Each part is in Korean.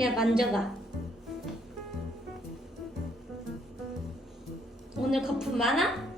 야 만져봐. 오늘 거품 많아?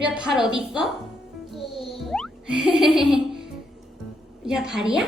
야발 어디 있어? 야 발이야?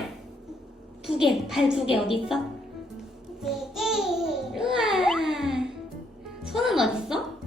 두 개, 발 두 개 어디 있어? 우와. 손은 어디 있어?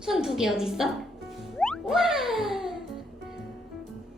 손 두 개 어디 있어? 우와.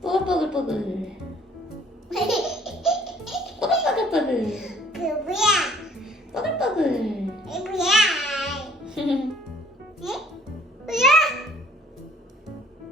뽀글뽀글뽀글. 뽀글뽀글뽀글. 그 뭐야? 뽀글뽀글. 이 뭐야? 예? 뭐야?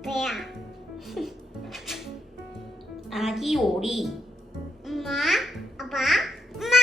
뭐야? 아기 오리. 엄마? 아빠? 엄마?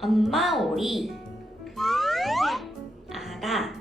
엄마 오리. 아가.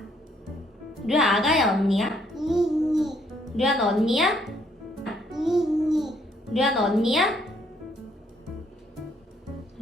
류아 아가야 언니야? 니니 류아는 언니야? 니니 류아는 언니야?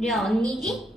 류아 언니지?